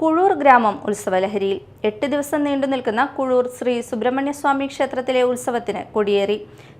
കുഴൂർ ഗ്രാമം ഉത്സവലഹരിയിൽ എട്ട് ദിവസം നീണ്ടു നിൽക്കുന്ന കുഴൂർ ശ്രീ സുബ്രഹ്മണ്യസ്വാമി ക്ഷേത്രത്തിലെ ഉത്സവത്തിന് കൊടിയേറി.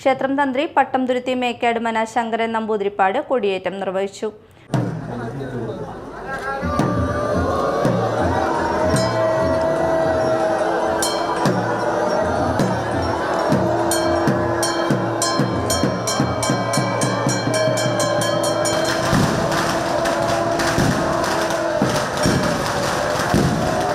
ക്ഷേത്രം തന്ത്രി പട്ടം തുരുത്തി മേക്കാട് മന ശങ്കരൻ നമ്പൂതിരിപ്പാട് കൊടിയേറ്റം നിർവഹിച്ചു.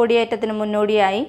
കൊടിയേറ്റത്തിന് മുന്നോടിയായി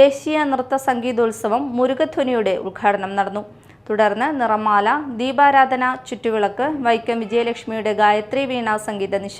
ദേശീയ നൃത്ത സംഗീതോത്സവം മുരുകധ്വനിയുടെ ഉദ്ഘാടനം നടന്നു. തുടർന്ന് നിറമാല ദീപാരാധന ചുറ്റുവിളക്ക് വൈക്കം വിജയലക്ഷ്മിയുടെ ഗായത്രി വീണ സംഗീത നിശ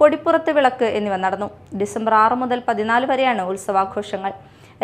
കൊടിപ്പുറത്ത് വിളക്ക് എന്നിവ നടന്നു. ഡിസംബർ ആറ് മുതൽ പതിനാല് വരെയാണ് ഉത്സവാഘോഷങ്ങൾ.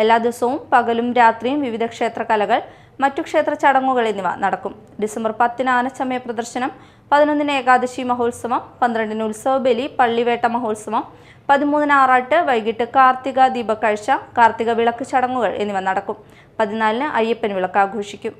എല്ലാ ദിവസവും പകലും രാത്രിയും വിവിധ ക്ഷേത്ര കലകൾ മറ്റു ക്ഷേത്ര ചടങ്ങുകൾ എന്നിവ നടക്കും. ഡിസംബർ പത്തിന് ആനച്ചമയ പ്രദർശനം പതിനൊന്നിന് ഏകാദശി മഹോത്സവം പന്ത്രണ്ടിന് ഉത്സവബലി പള്ളിവേട്ട മഹോത്സവം പതിമൂന്നിന് ആറാട്ട് വൈകിട്ട് കാർത്തിക ദീപക്കാഴ്ച കാർത്തിക വിളക്ക് ചടങ്ങുകൾ എന്നിവ നടക്കും. പതിനാലിന് അയ്യപ്പൻ വിളക്ക് ആഘോഷിക്കും.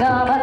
Rama